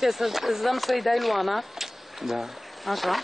Uite, să, îți dăm să-i dai lui Ana. Da. Așa.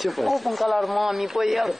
Ce faci? O pun calar mami pe el.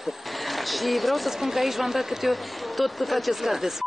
Și vreau să spun că aici v-am dat câte eu, tot faceți caz de s***,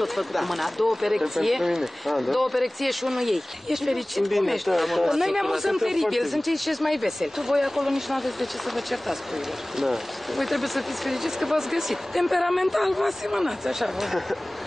tot făcut cu mâna. Două perecție, pentru mine. A, da? două perecție și unul ei. Ești fericit? Bine, Cum ești? da, da, Noi ne da, amuzăm da, teribil, foarte sunt cei ce mai veseli. Tu voi acolo nici nu aveți de ce să vă certați cu ei. Da. Voi trebuie să fiți fericiți că v-ați găsit. Temperamental vă asemănați, așa. Vă.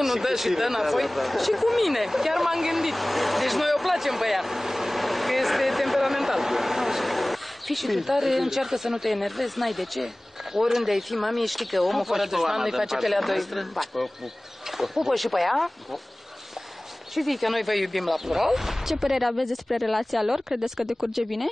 Unul dă și dă înapoi. da, da, da. Și cu mine, chiar m-am gândit. Deci noi o placem pe ea. Că este temperamental. Așa. Fii și tu tare, încearcă să nu te enervezi, n-ai de ce. Oriunde ai fi, mami, știi că omul fără dușman nu-i face pe lea doi. Ba. Pupă și pe ea. Și zic că noi vă iubim la plural. Ce părere aveți despre relația lor? Credeți că decurge bine?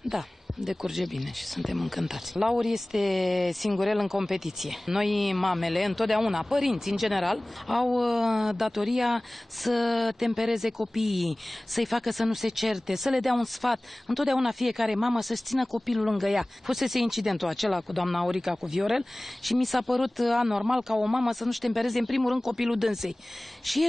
Da, decurge bine și suntem încântați. Laur este singurel în competiție. Noi, mamele, întotdeauna, părinți în general, au uh, datoria să tempereze copiii, să-i facă să nu se certe, să le dea un sfat. Întotdeauna fiecare mamă să-și țină copilul lângă ea. Fusese incidentul acela cu doamna Aurica cu Viorel și mi s-a părut uh, anormal ca o mamă să nu-și tempereze în primul rând copilul dânsei. Și e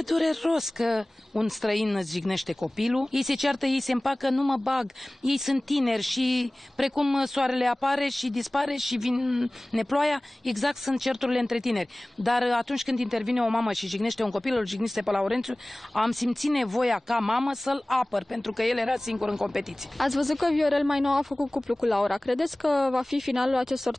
dureros că un străin îți jignește copilul, ei se ceartă, ei se împacă, nu mă bag, ei sunt tineri și precum soarele apare și dispare și vine ploaia, exact sunt certurile între tineri. Dar atunci când intervine o mamă și jignește un copil, îl jignise pe Laurențiu, am simțit nevoia ca mamă să-l apăr, pentru că el era singur în competiție. Ați văzut că Viorel mai nou a făcut cuplu cu Laura. Credeți că va fi finalul acestor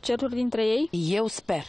certuri dintre ei? Eu sper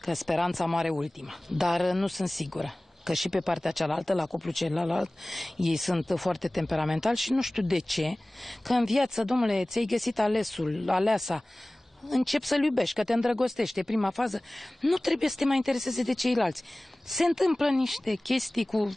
că speranța moare ultima, dar nu sunt sigură că și pe partea cealaltă, la cuplu celălalt, ei sunt foarte temperamentali și nu știu de ce, că în viață, domnule, ți-ai găsit alesul, aleasa, încep să-l iubești, că te îndrăgostește prima fază, nu trebuie să te mai intereseze de ceilalți. Se întâmplă niște chestii cu,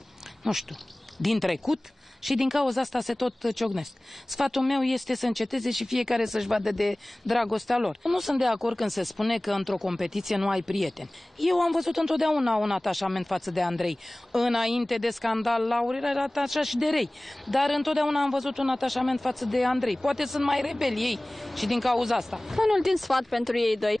nu știu, din trecut și din cauza asta se tot ciocnesc. Sfatul meu este să înceteze și fiecare să-și vadă de dragostea lor. Nu sunt de acord când se spune că într-o competiție nu ai prieteni. Eu am văzut întotdeauna un atașament față de Andrei. Înainte de scandal, Laura era atașat și de Rei. Dar întotdeauna am văzut un atașament față de Andrei. Poate sunt mai rebeli ei și din cauza asta. Un ultim sfat pentru ei doi.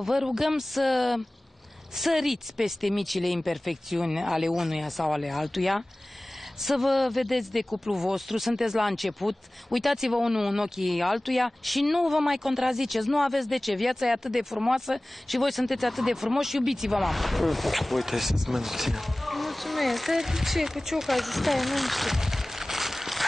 Vă rugăm să săriți peste micile imperfecțiuni ale unuia sau ale altuia, să vă vedeți de cuplu vostru, sunteți la început, uitați-vă unul în ochii altuia și nu vă mai contraziceți, nu aveți de ce, viața e atât de frumoasă și voi sunteți atât de frumoși și iubiți-vă, mamă. Uite, să-ți mă ține. Mulțumesc, dar de ce? Cu ce ocazie? Stai, nu știu.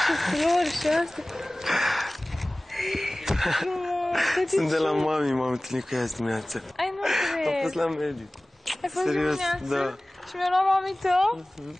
Cu flori și asta. Sunt de la mami, m-am întâlnit cu ea azi dimineață. Ai nu Am cred. fost la medic. Ai fost Serios, dimineață? da. Și mi-a luat mami tău? Mm.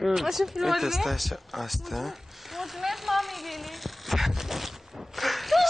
Așa flori. Uite, stai așa, asta. Mulțumesc, mami, Geli.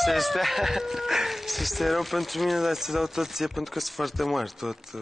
Și ăștia, și ăștia erau pentru mine, dar ți dau tot ție pentru că sunt foarte mari, tot uh,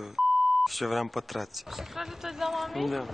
și eu vreau pătrați. Frate, tot la mami? Da.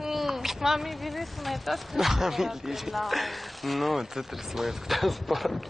Mm. Mami, Geli, să mai uitați că Mami, Lili. la... Nu, tu trebuie să mai ascultați sport.